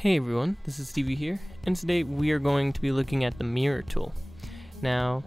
Hey everyone, this is Stevie here, and today we are going to be looking at the mirror tool. Now,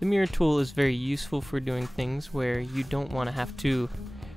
the mirror tool is very useful for doing things where you don't want to have to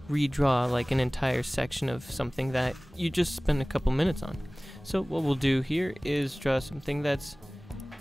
redraw like an entire section of something that you just spend a couple minutes on. So what we'll do here is draw something that's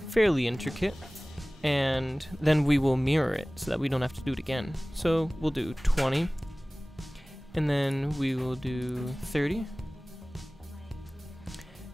fairly intricate, and then we will mirror it so that we don't have to do it again. So we'll do 20, and then we will do 30,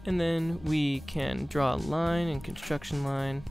and then we can draw a line and construction line.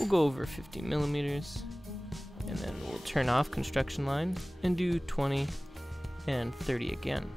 We'll go over 50 millimeters. And then we'll turn off construction line and do 20 and 30 again.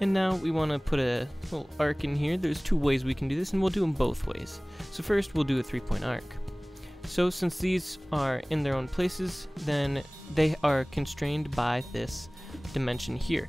And now we want to put a little arc in here. There's two ways we can do this, and we'll do them both ways. So first, we'll do a three-point arc. So since these are in their own places, then they are constrained by this dimension here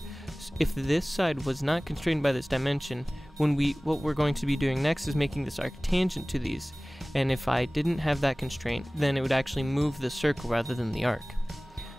if this side was not constrained by this dimension, when we what we're going to be doing next is making this arc tangent to these. And if I didn't have that constraint, then it would actually move the circle rather than the arc.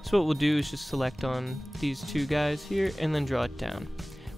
So what we'll do is just select on these two guys here and then draw it down.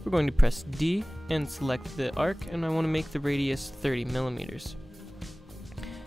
We're going to press D and select the arc and I want to make the radius 30 millimeters.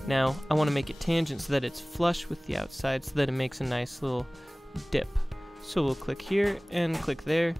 Now I want to make it tangent so that it's flush with the outside so that it makes a nice little dip. So we'll click here and click there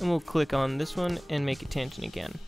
and we'll click on this one and make it tangent again.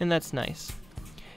And that's nice.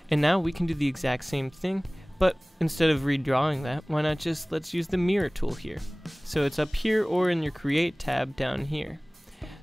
And now we can do the exact same thing, but instead of redrawing that, why not just let's use the mirror tool here. So it's up here or in your create tab down here.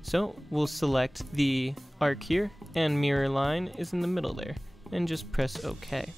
So we'll select the arc here and mirror line is in the middle there and just press OK.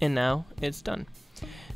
And now it's done.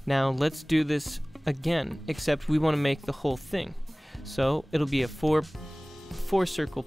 Now let's do this again, except we want to make the whole thing. So it'll be a four four circle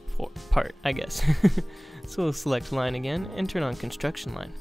part, I guess. so we'll select line again and turn on construction line.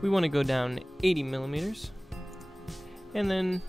We want to go down 80 millimeters and then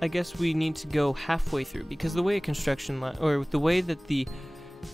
I guess we need to go halfway through because the way a construction line or the way that the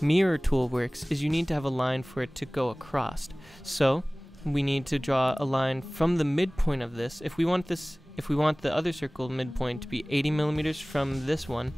mirror tool works is you need to have a line for it to go across. So we need to draw a line from the midpoint of this. If we want this if we want the other circle midpoint to be 80 millimeters from this one,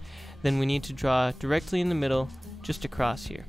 then we need to draw directly in the middle, just across here.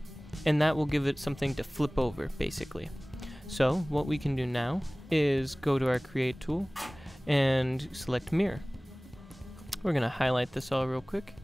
And that will give it something to flip over, basically. So what we can do now is go to our create tool and select mirror. We're going to highlight this all real quick.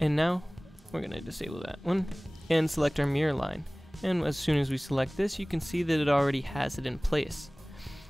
And now we're going to disable that one and select our mirror line. And as soon as we select this, you can see that it already has it in place.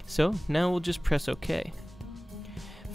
So now we'll just press OK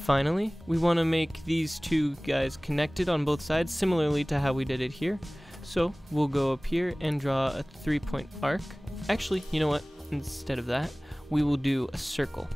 finally, we want to make these two guys connected on both sides, similarly to how we did it here. So we'll go up here and draw a three-point arc. Actually, you know what? Instead of that, we will do a circle.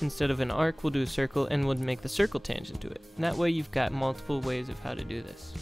Instead of an arc, we'll do a circle and we'll make the circle tangent to it. And that way you've got multiple ways of how to do this.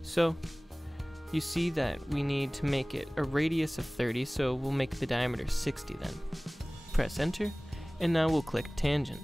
So, you see that we need to make it a radius of 30, so we'll make the diameter 60 then. Press enter, and now we'll click tangent.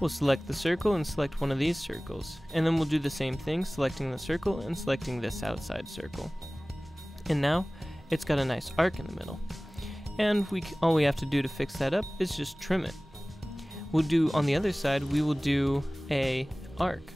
We'll select the circle and select one of these circles, and then we'll do the same thing, selecting the circle and selecting this outside circle. And now, it's got a nice arc in the middle. And we all we have to do to fix that up is just trim it. We'll do, on the other side, we will do a arc,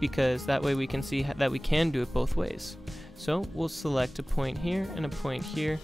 because that way we can see that we can do it both ways. So we'll select a point here and a point here,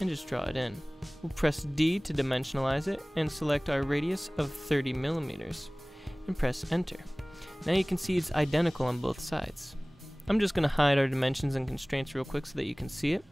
and just draw it in. We'll press D to dimensionalize it and select our radius of 30 millimeters and press enter. Now you can see it's identical on both sides. I'm just going to hide our dimensions and constraints real quick so that you can see it.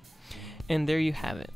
And there you have it.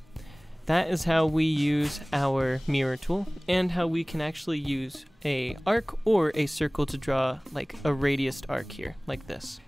That is how we use our mirror tool and how we can actually use a arc or a circle to draw like a radius arc here, like this.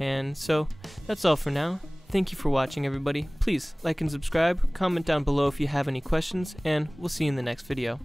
And so that's all for now. Thank you for watching everybody. Please like and subscribe, comment down below if you have any questions, and we'll see you in the next video.